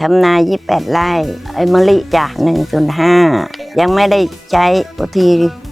ทำนา28ไร่ไอ้มะลิจ้ะ1.5ยังไม่ได้ใช้บางที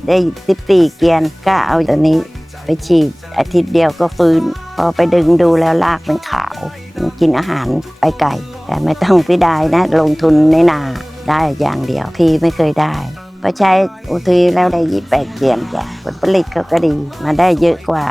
ได้14เกียนก็เอาตัวนี้ไปฉีดอาทิตย์เดียวก็ฟื้น พอไปดึงดูแล้วรากมันขาวมันกินอาหารไปไก่ แต่ไม่ต้องพิดายนะ ลงทุนในนาได้อย่างเดียวทีไม่เคยได้พอใช้อุทีแล้วได้28เกียนจ้ะผลผลิตเขาก็ดีมาได้เยอะกว่า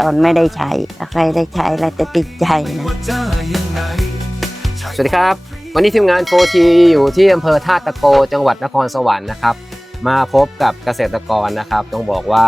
ตอนไม่ได้ใช้ใครได้ใช้แล้วจะติดใจนะ สวัสดีครับ วันนี้ทีมงาน 4T อยู่ที่อำเภอท่าตะโกจังหวัดนครสวรรค์นะครับ มาพบกับเกษตรกรนะครับ ต้องบอกว่า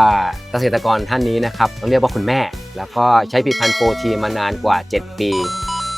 เกษตรกรท่านนี้นะครับต้องเรียกว่าคุณแม่ แล้วก็ใช้ผลิตภัณฑ์ 4T มานานกว่า 7 ปี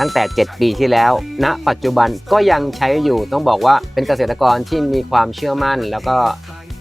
ตั้งแต่ 7 ปีที่แล้วณปัจจุบันก็ยังใช้อยู่ต้องบอกว่าเป็นเกษตรกรที่มีความเชื่อมั่น แล้วก็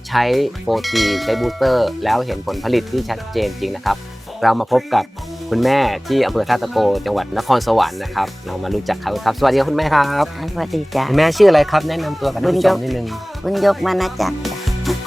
ใช้ 4T ใช้บูสเตอร์ แล้วเห็นผลผลิตที่ชัดเจนจริงนะครับ เรามาพบกับ คุณแม่ที่อำเภอท่าตะโกจังหวัดนครสวรรค์นะครับเรามารู้จักเขาครับ สวัสดีครับคุณแม่ครับสวัสดีจ้ะคุณแม่ชื่ออะไรครับ แนะนำตัวกับท่านผู้ชมนิดนึงคุณยกมานะจักรจ้ะ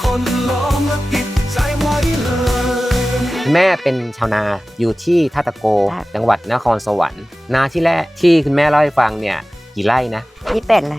คนล้อมและติดใจไว้เลยแม่เป็นชาวนาอยู่ที่ท่าตะโกจังหวัดนครสวรรค์นาที่แรกที่คุณแม่เล่าให้ฟังเนี่ยกี่ไร่นะยี่เป็ดอะไร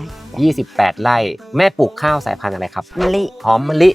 28 ไร่ แม่ปลูกข้าวสายพันธุ์อะไรครับมะลิหอมมะลิ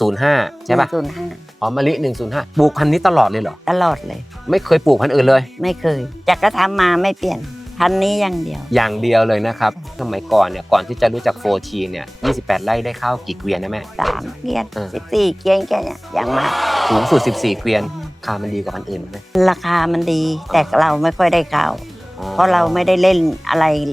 105 ใช่ปะศูนย์ห้า หอมมะลิ105ปลูกพันธุ์นี้ตลอดเลยเหรอ ตลอดเลย ไม่เคยปลูกพันธุ์อื่นเลย ไม่เคยจักรก็ทำมาไม่เปลี่ยนพันนี้อย่างเดียว อย่างเดียวเลยนะครับสมัยก่อนเนี่ยก่อนที่จะรู้จัก 4T เนี่ย28 ไร่ได้ข้าวกี่เกวียนนะแม่ สามเกียนเออ สิบสี่เกียนแค่เนี้ยอย่างมากสูงสุด 14 เกวียนค่ามันดีกว่าพันธุ์อื่นไหมราคามันดี แต่เราไม่ค่อยได้ข้าว อ๋อเพราะเราไม่ได้เล่นอะไร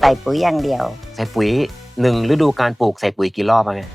ใส่ปุ๋ยอย่างเดียวใส่ปุ๋ยหนึ่งฤดูการปลูกใส่ปุ๋ยกี่รอบอะแม่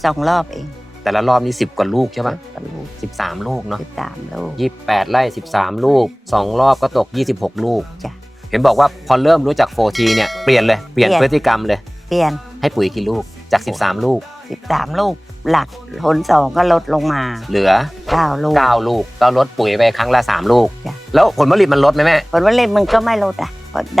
สองรอบเอง แต่ละรอบนี่10กว่าลูกใช่ปะก็ลูก13ลูกเนาะสิบสามลูก28ไร่13ลูก2รอบก็ตก26ลูกจ้ะเห็นบอกว่าพอเริ่มรู้จัก 4T เนี่ยเปลี่ยนเลยเปลี่ยนเปลี่ยนพฤติกรรมเลยเปลี่ยนให้ปุ๋ยกี่ลูกจาก 13 ลูก สิบสามลูกหลักผลสองก็ลดลงมาเหลือ เก้าลูก 9 ลูกก็ลดปุ๋ยไปครั้งละ 3 ลูก จ้ะ แล้วผลผลิตมันลดไหมแม่ผลผลิตมันก็ไม่ลดอะเพราะไ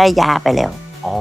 ด้ยาไปแล้ว อ๋อ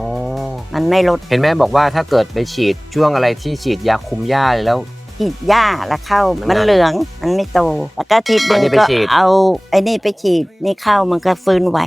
มันไม่ลด เห็นแม่บอกว่าถ้าเกิดไปฉีดช่วงอะไรที่ฉีดยาคุมหญ้าแล้ว ฉีดหญ้าแล้วเข้ามันมันนานเหลืองมันไม่โต แล้วก็ทีหนึอันงนี้ไปก็ฉีดเอาไอ้นี่ไปฉีดนี่เข้ามันก็ฟื้นไหว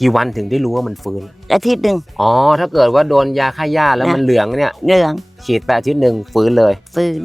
กี่วันถึงได้รู้ว่ามันฟื้นอาทิตย์หนึ่งอ๋อถ้าเกิดว่าโดนยาฆ่าหญ้าแล้วนะมันเหลืองเนี่ยเหลืองฉีดไปอาทิตย์หนึ่งฟื้นเลย ฟื้น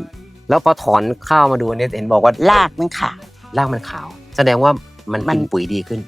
แล้วพอถอนข้าวมาดูเนี่ยเห็นบอกว่าลากมันขาวรากมันขาว แสดงว่ามันมันกินปุ๋ยดีขึ้น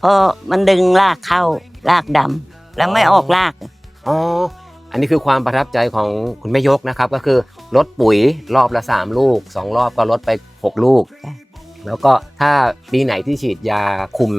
เพราะมันดึงลากเข้ารากดำแล้วไม่ออกรากอ๋อ อันนี้คือความประทับใจของคุณแม่ยกนะครับ ก็คือลดปุ๋ยรอบละ 3 ลูก 2 รอบก็ลดไป 6 ลูก แล้วก็ถ้าปีไหนที่ฉีดยาคุม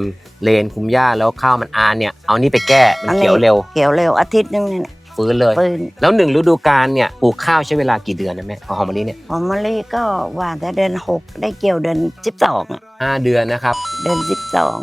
เลนคุมหญ้าแล้วข้าวมันอานเนี่ยเอานี่ไปแก้มันเขียวเร็ว เขียวเร็วอาทิตย์หนึงเนี่ย ฟื้นเลยฟื้นแล้วหนึ่งฤดูกาลเนี่ยปลูกข้าวใช้เวลากี่เดือนนะแม่ของหอมมะลิเนี่ยหอมมะลิก็หว่านแต่เดือนหกได้เกี่ยวเดือนสิบสองอะห้าเดือนนะครับ เดือนสิบสอง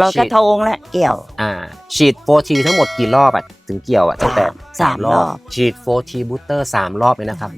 ลอยกระทงแล้วเกี่ยวอ่าฉีดโฟทีทั้งหมดกี่รอบอะถึงเกี่ยวอะตั้งแต่สามรอบฉีดโฟทีบูสเตอร์3รอบเลยนะครับ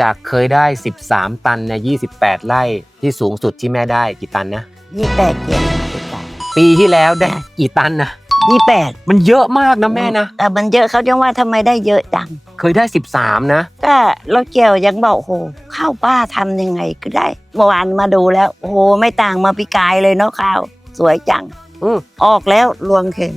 จากเคยได้ 13 ตันใน 28 ไร่ที่สูงสุดที่แม่ได้กี่ตันนะยี่แปดเกี่ยวสิบสามปีที่แล้วได้กี่ตันนะ ยี่แปดมันเยอะมากนะแม่นะ แต่มันเยอะเขาจะว่าทำไมได้เยอะจัง เคยได้ 13 นะ ก็เราเกี่ยวยังบอกโอ้โหข้าวป้าทำยังไงก็ได้เมื่อวานมาดูแล้วโอ้โหไม่ต่างมาปีกายเลยเนาะข้าวสวยจังอืม ออกแล้วรวงเข็ม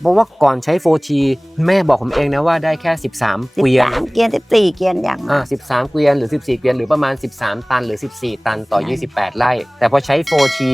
เพราะว่าก่อนใช้โฟทีแม่บอกผมเองนะว่าได้แค่ 13 สิเกบวียนสามเกียนสิบสี่เกียนอย่างอ่ามา13 เกวียนหรือ 14 เกวียน หรือประมาณ 13 ตันหรือ 14 ตันต่อใช่28 ไร่ แต่พอใช้โฟที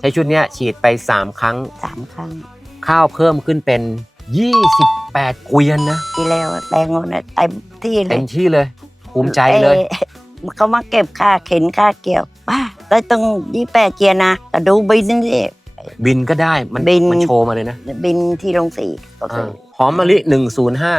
ใช้ชุดเนี้ยฉีดไป 3 ครั้ง สามครั้ง ข้าวเพิ่มขึ้นเป็น 28 เกวียนนะที่แล้วแตงโมเนี่ยเต็มที่เลเต็ยมที่เลย ภูมิใจเลย อ้เขามาเก็บค่าเข็นค่าเกี่ยวป้าได้ต้องยี่แปดเกียนนะก็ดูบินนี่ บินก็ได้มันบิน มันโชว์มาเลยนะบินที่ลงสีก็คือ หอมมะลิค่ะ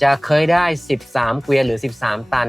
105 จะเคยได้ 13 เกวียนหรือ 13 ตัน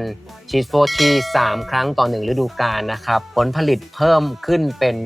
ฉีดโฟที3ครั้งต่อ 1 ฤดูกาลนะครับ ผลผลิตเพิ่มขึ้นเป็น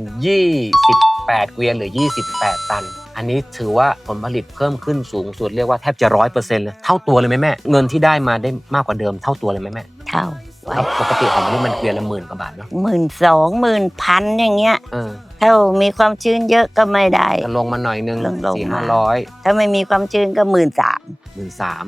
28 เกวียนหรือ 28 ตัน อันนี้ถือว่าผลผลิตเพิ่มขึ้นสูงสุดเรียกว่าแทบจะร้อยเปอร์เซ็นต์เลยเท่าตัวเลยไหมแม่เงินที่ได้มาได้มากกว่าเดิมเท่าตัวเลยไหมแม่เท่าไว้แล้วปกติหอมมะลิมันเกวียนละหมื่นกว่าบาทเนาะหมื่นสองหมื่นพันอย่างเงี้ย เออถ้ามีความชื้นเยอะก็ไม่ได้จะลงมาหน่อยนึงลงลงสี่มาห้าร้อยถ้าไม่มีความชื้นก็หมื่นสาม หมื่นสาม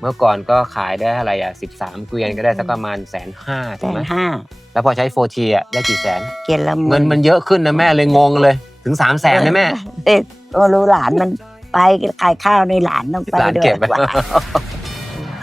เมื่อก่อนก็ขายได้อะไรอะสิบสามเกวียนก็ได้สักประมาณแสนห้าแสถูกนไหมห้าแล้วพอใช้โฟทีอะได้กี่แสน เกียนละหมื่นเงินมันเยอะขึ้นนะแม่เลยงงเลย ถึงสามแสนนะแม่ เด็ดก็รู้หลานมันไปขายข้าวในหลานต้องไปหลานด้วยเก็บไปว่า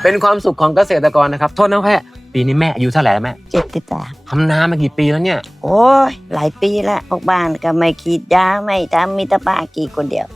เป็นความสุขของเกษตรกรนะครับ โทษนะแม่ปีนี้แม่อายุเท่าไหร่แล้วแม่เจ็ดติดตามทำนามากี่ปีแล้วเนี่ย โอ้ย หลายปีแล้วออกบ้านก็ไม่ขีดยาไม่ทำมีแตาป้ากีดคนเดียว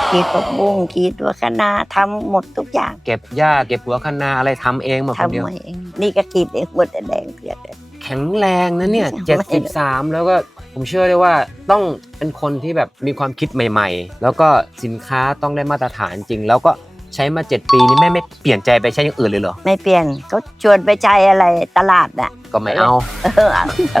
กีดผักบุ้งกีดตัวคะนาทำหมดทุกอย่างเก็บหญ้าเก็บหัวคะนาอะไรทำเองหมดคนทำเดียว มาเองนี่ก็กีดเองหมดแต่แดงเกลียดเลย แข็งแรงนะเนี่ยไม่เจ็ดสิบสามแล้วก็ผมเชื่อได้ว่าต้องเป็นคนที่แบบมีความคิดใหม่ ๆ แล้วก็สินค้าต้องได้มาตรฐานจริง แล้วก็ใช้มา 7 ปีนี้แม่ไม่เปลี่ยนใจไปใช้อย่างอื่นเลยเหรอ ไม่เปลี่ยนเขาชวนไปใช้อะไรตลาดน่ะ ก็ไม่เอา เออก็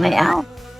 ไม่เอา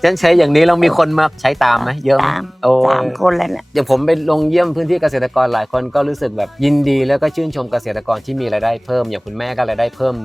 ฉันใช้อย่างนี้แล้วมีคนมาใช้ตามไหมเยอะไหมตามโอ้สามคนแล้วน่ะเดี๋ยวผมไปลงเยี่ยมพื้นที่เกษตรกรหลายคนก็รู้สึกแบบยินดีแล้วก็ชื่นชมเกษตรกรที่มีรายได้เพิ่มอย่างคุณแม่ก็รายได้เพิ่ม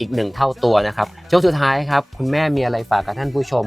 อีกหนึ่งเท่าตัวนะครับช่วงสุดท้ายครับคุณแม่มีอะไรฝากกับท่านผู้ชม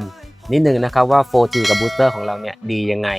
นิดนึงนะครับว่า 4G กับบูสเตอร์ของเราเนี่ยดียังไง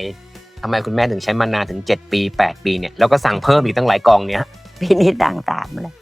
ทำไมคุณแม่ถึงใช้มานานถึง 7 ปี 8 ปีเนี่ยแล้วก็สั่งเพิ่มอีกตั้งหลายกองเนี้ยปีนี้ต่างตามเลย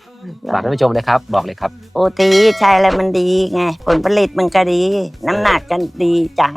ฝากท่านผู้ชมเลยครับ บอกเลยครับโอตีใช้แล้วมันดีไง ผลผลิตมันก็ดี น้ำหนักกันดีจัง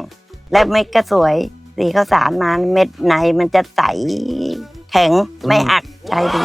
และเม็ดก็สวยสีข้าวสารมาเม็ดในมันจะใสแข็งไม่อักใจดี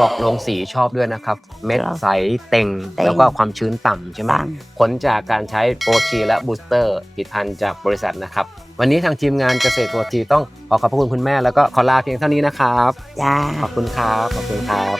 บอกลงสีชอบด้วยนะครับ เม็ดครับใสเต็ง เต็งแล้วก็ความชื้นต่ำใช่ไหมตามผลจากการใช้โปรทีและบูสเตอร์ผลิตภัณฑ์จากบริษัทนะครับ วันนี้ทางทีมงานเกษตรโปรทีต้องขอขอบพระคุณคุณแม่แล้วก็ขอลาเพียงเท่านี้นะครับ จ้า ขอบคุณครับ ขอบคุณครับ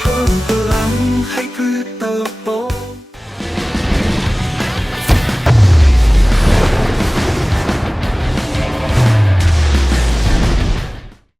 เพิ่มพลังให้พื